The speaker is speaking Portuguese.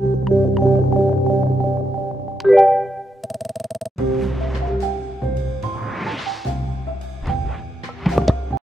Música